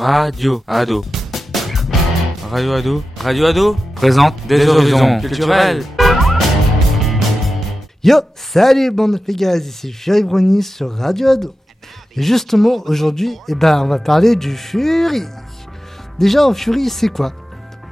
Radio Ado. Radio Ado. Radio Ado Présente des, horizons culturels. Yo, salut bande de Pégas, ici Fury Brownie sur Radio Ado. Et justement, aujourd'hui, eh ben, on va parler du Fury. Déjà, un Fury, c'est quoi?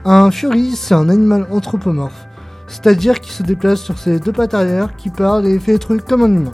Un Fury, c'est un animal anthropomorphe, c'est-à-dire qui se déplace sur ses deux pattes arrière, qui parle et fait des trucs comme un humain.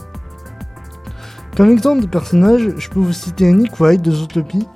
Comme exemple de personnage, je peux vous citer Nick White de Zootopie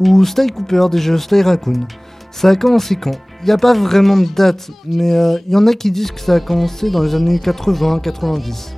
ou Sly Cooper des jeux Sly Raccoon. Ça a commencé quand? Il n'y a pas vraiment de date, mais euh, il y en a qui disent que ça a commencé dans les années 80-90.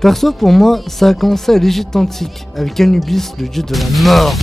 Perso, pour moi, ça a commencé à l'Égypte antique, avec Anubis, le dieu de la mort.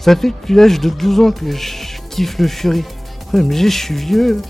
Ça fait depuis l'âge de 12 ans que je kiffe le Fury. Ouais, mais je suis vieux.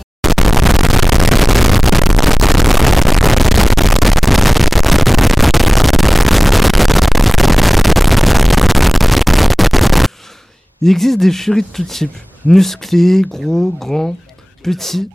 Il existe des furies de tout type. Musclés, gros, grands, petits.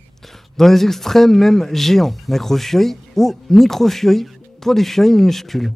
Dans les extrêmes même géants, macro-furies ou micro-furies pour les furies minuscules.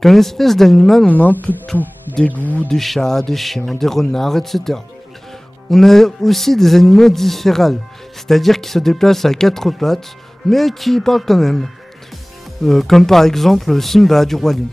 Comme espèce d'animal, on a un peu de tout. Des loups, des chats, des chiens, des renards, etc. On a aussi des animaux différents, c'est-à-dire qui se déplacent à quatre pattes, mais qui parlent quand même. Euh, comme par exemple Simba du Roi Lion.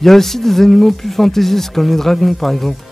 Il y a aussi des animaux plus fantaisistes, comme les dragons par exemple.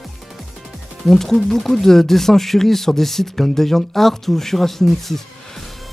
On trouve beaucoup de dessins Fury sur des sites comme DeviantArt ou Furaffinixis.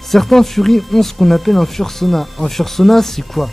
Certains Fury ont ce qu'on appelle un Fursona. Un Fursona, c'est quoi?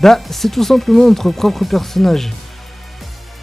Bah, c'est tout simplement notre propre personnage.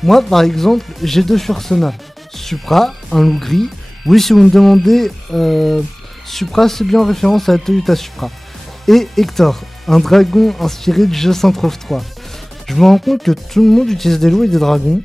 Moi, par exemple, j'ai deux Fursona. Supra, un loup gris. Oui, si vous me demandez, euh, Supra, c'est bien en référence à la Toyota Supra. Et Hector, un dragon inspiré du jeu Saint 3. Je me rends compte que tout le monde utilise des loups et des dragons,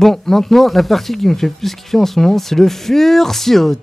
Bon, maintenant, la partie qui me fait plus kiffer en ce moment, c'est le Fursuit.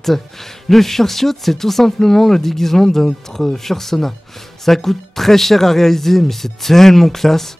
Le Fursuit, c'est tout simplement le déguisement de notre Fursona. Ça coûte très cher à réaliser, mais c'est tellement classe.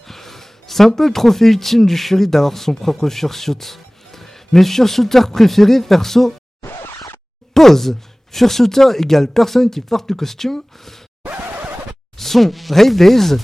C'est un peu le trophée ultime du Fury d'avoir son propre Fursuit. Mes Fursuiters préférés, perso, pause. Fursuiter égale personne qui porte le costume sont Ray Blaze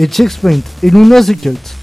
et Checkpoint et Luna the Cult.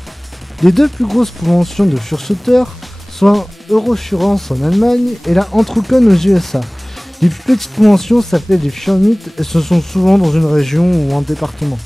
Les deux plus grosses conventions de fursuiters sont Eurofurance en Allemagne et la Entrucon aux USA. Les plus petites conventions s'appellent les Furmit et ce sont souvent dans une région ou un département.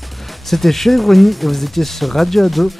C'était Chevroni et vous étiez sur Radio Ado.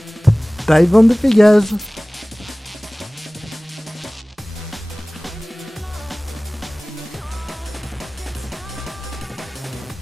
Bande de Pégase